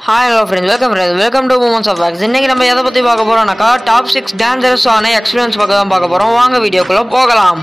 Hi hello friends welcome friends welcome to moments of facts இன்றைக்கி நம்ம எதை பற்றி பார்க்க போகிறோம்னாக்கா டாப் சிக்ஸ் டேஞ்சரஸான எக்ஸ்பீரியன்ஸ் பக்கம் தான் பார்க்க போகிறோம் வாங்க வீடியோக்குள்ளே போகலாம்.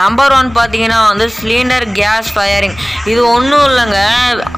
நம்பர் ஒன் பார்த்தீங்கன்னா வந்து சிலிண்டர் கேஸ் ஃபயரிங் இது ஒன்றும் இல்லைங்க.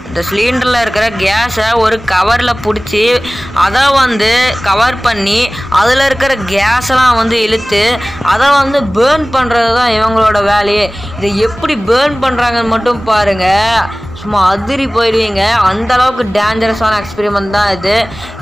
இந்த சிலிண்டரில் இருக்கிற கேஸை ஒரு கவரில் பிடிச்சி அதை வந்து கவர் பண்ணி அதில் இருக்கிற கேஸெல்லாம் வந்து இழுத்து அதை வந்து பேர்ன் பண்ணுறது தான் இவங்களோட வேலையே. இதை எப்படி பேர்ன் பண்ணுறாங்கன்னு மட்டும் பாருங்கள் சும்மா அதிரி போயிடுவீங்க. அந்த அளவுக்கு டேஞ்சரஸான எக்ஸ்பெரிமெண்ட் தான் இது.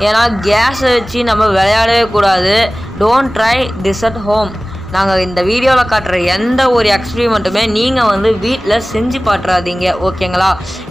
ஏன்னா கேஸை வச்சு நம்ம விளையாடவே கூடாது. Don't try this at home நாங்கள் இந்த வீடியோவில் காட்டுற எந்த ஒரு எக்ஸ்பிரிமெண்ட்டுமே நீங்கள் வந்து வீட்டில் செஞ்சு பாட்டுறாதீங்க ஓகேங்களா?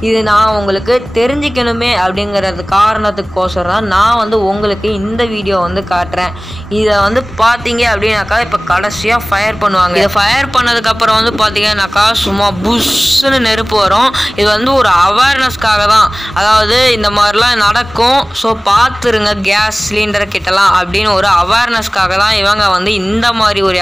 இது நான் உங்களுக்கு தெரிஞ்சுக்கணுமே அப்படிங்கிறது காரணத்துக்கோசரம் தான் நான் வந்து உங்களுக்கு இந்த வீடியோ வந்து காட்டுறேன். இதை வந்து பார்த்தீங்க அப்படின்னாக்கா இப்போ கடைசியாக ஃபயர் பண்ணுவாங்க. இதை ஃபயர் பண்ணதுக்கப்புறம் வந்து பார்த்தீங்கன்னாக்கா சும்மா புஷ்ஷுன்னு நெருப்பு வரும். இது வந்து ஒரு அவேர்னஸ்க்காக தான். அதாவது இந்த மாதிரிலாம் நடக்கும். ஸோ பார்த்துருங்க கேஸ் சிலிண்டர் கிட்டலாம் அப்படின்னு ஒரு அவேர்னஸ்க்காக தான் இவங்க வந்து இந்த மாதிரி ஒரு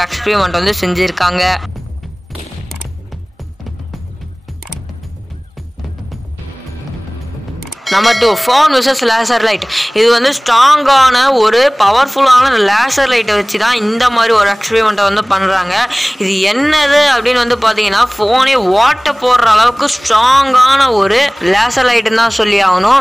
எக்ஸ்பிரிமெண்ட் வந்து செஞ்சுருக்காங்க. Number two phone versus laser light இது வந்து ஸ்ட்ராங்கான ஒரு பவர்ஃபுல்லான லேசர் லைட்டை வச்சு தான் இந்த மாதிரி ஒரு எக்ஸ்பெரிமெண்ட்டை வந்து பண்ணுறாங்க இது என்னது அப்படின்னு வந்து பார்த்தீங்கன்னா ஃபோனே ஓட்ட போடுற அளவுக்கு ஸ்ட்ராங்கான ஒரு லேசர் லைட்டுன்னு தான் சொல்லி ஆகணும்.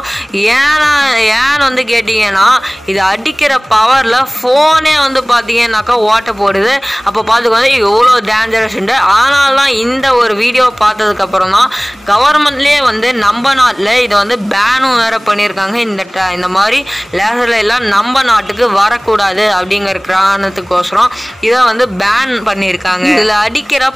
ஏன்னா ஏன்னு வந்து கேட்டிங்கன்னா இது அடிக்கிற பவரில் ஃபோனே வந்து பார்த்தீங்கன்னாக்கா ஓட்ட போடுது. அப்போ பார்த்துக்கோங்க எவ்வளோ டேஞ்சரஸ்ன்ட்டு அதனால தான் இந்த ஒரு வீடியோ பார்த்ததுக்கப்புறம் தான் கவர்மெண்ட்லேயே வந்து நம்ம நாட்டில் இதை வந்து பேனும் வேற பண்ணியிருக்காங்க இந்த இந்த மாதிரி லேசர்ல எல்லாம் நம்ம நாட்டுக்கு வரக்கூடாது அப்படிங்கிற காரணத்துக்கோசரம் இதை வந்து பேன் பண்ணியிருக்காங்க இதில் அடிக்கிற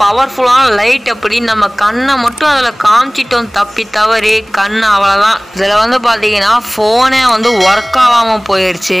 பவர்ஃபுல்லான லைட் அப்படி நம்ம கண்ணை மட்டும் அதில் காமிச்சிட்டோம். தப்பி தவறி கண் அவ்வளோதான் இதில் வந்து பார்த்தீங்கன்னா ஃபோனே வந்து ஒர்க் ஆகாமல் போயிடுச்சு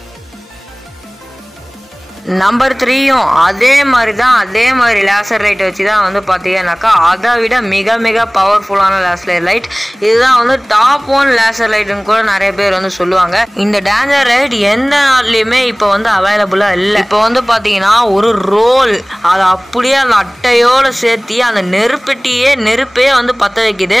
நம்பர் த்ரீயும் அதே மாதிரி தான் அதே மாதிரி லேசர் லைட் வச்சு தான் வந்து பார்த்தீங்கன்னாக்கா அதை விட மிக மிக பவர்ஃபுல்லான லேசர் லைட் இதுதான் வந்து டாப் ஒன் லேசர் லைட்டுன்னு கூட நிறைய பேர் வந்து சொல்லுவாங்க. இந்த டேஞ்சர் லைட் எந்த நாட்லேயுமே இப்போ வந்து அவைலபிளாக இல்லை. இப்போ வந்து பார்த்தீங்கன்னா ஒரு ரோல் அதை அப்படியே அந்த அட்டையோடு சேர்த்தி அந்த நெருப்பெட்டியே நெருப்பே வந்து பற்ற வைக்குது.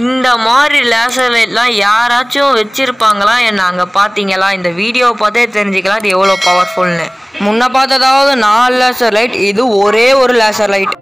இந்த மாதிரி லேசர் லைட்லாம் யாராச்சும் வச்சுருப்பாங்களா? என்ன அங்கே பார்த்தீங்களா இந்த வீடியோ பார்த்தே தெரிஞ்சுக்கலாம் இது எவ்வளோ பவர்ஃபுல்னு முன்ன பார்த்ததாவது நாலு லேசர் லைட் இது ஒரே ஒரு லேசர் லைட்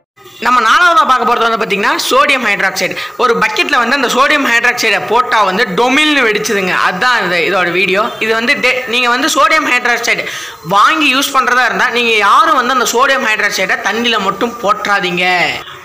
நம்ம நாலாவதாக பார்க்க போகிறது வந்து பார்த்தீங்கன்னா சோடியம் ஹைட்ராக்சைடு ஒரு பக்கெட்டில் வந்து அந்த சோடியம் ஹைட்ராக்சைடை போட்டால் வந்து டொமில்னு வெடிச்சுதுங்க. அதுதான் இது இதோட வீடியோ இது வந்து டே நீங்கள் வந்து சோடியம் ஹைட்ராக்சைடு வாங்கி யூஸ் பண்ணுறதா இருந்தால் நீங்கள் யாரும் வந்து அந்த சோடியம் ஹைட்ராக்சைடை தண்ணியில் மட்டும் போட்டுறாதீங்க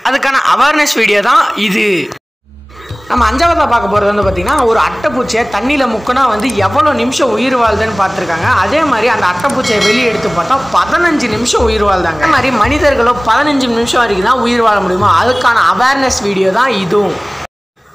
அதுக்கான அவேர்னஸ் வீடியோ தான் இது. நம்ம அஞ்சாவதாக பார்க்க போகிறது வந்து பார்த்திங்கன்னா ஒரு அட்டைப்பூச்சியை தண்ணியில் முக்கினா வந்து எவ்வளோ நிமிஷம் உயிர் வாழ்துன்னு பார்த்துருக்காங்க. அதே மாதிரி அந்த அட்டைப்பூச்சியை வெளியே எடுத்து பார்த்தா பதினஞ்சு நிமிஷம் உயிர் வாழ்ந்தாங்க. அதே மாதிரி மனிதர்களோ பதினஞ்சு நிமிஷம் வரைக்கும் தான் உயிர் வாழ முடியுமா அதுக்கான அவேர்னஸ் வீடியோ தான் இதுவும்.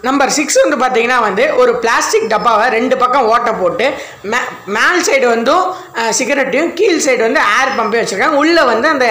நம்பர் சிக்ஸ் வந்து பார்த்தீங்கன்னா வந்து ஒரு பிளாஸ்டிக் டப்பாவை ரெண்டு பக்கம் ஓட்டை போட்டு மே மேல் சைடு வந்து சிகரெட்டையும் கீழ் சைடு வந்து ஏர் பம்பையும் வச்சுருக்காங்க. உள்ளே வந்து அந்த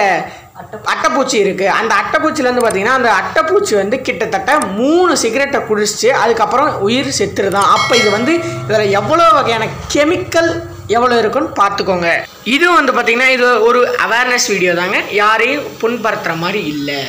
அட்டைப்பூச்சி இருக்குது அந்த அட்டைப்பூச்சிலேருந்து பார்த்தீங்கன்னா அந்த அட்டைப்பூச்சி வந்து கிட்டத்தட்ட மூணு சிகரெட்டை குடிச்சிச்சு. அதுக்கப்புறம் உயிர் செத்துருதான். அப்போ இது வந்து இதில் எவ்வளோ வகையான கெமிக்கல் எவ்வளோ இருக்குன்னு பார்த்துக்கோங்க. இதுவும் வந்து பார்த்தீங்கன்னா இது ஒரு அவேர்னஸ் வீடியோ தாங்க. யாரையும் புண்படுத்துகிற மாதிரி இல்லை.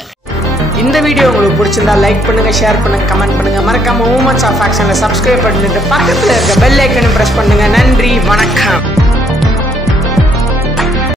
இந்த வீடியோ உங்களுக்கு பிடிச்சிருந்தா லைக் பண்ணுங்கள் ஷேர் பண்ணுங்கள் கமெண்ட் பண்ணுங்கள் மறக்காமல் மூமெண்ட்ஸ் ஆஃப் ஆக்ஷனில் சப்ஸ்கிரைப் பண்ணிட்டு பக்கத்தில் இருக்க பெல் ஐக்கனை ப்ரெஸ் பண்ணுங்கள் நன்றி வணக்கம்.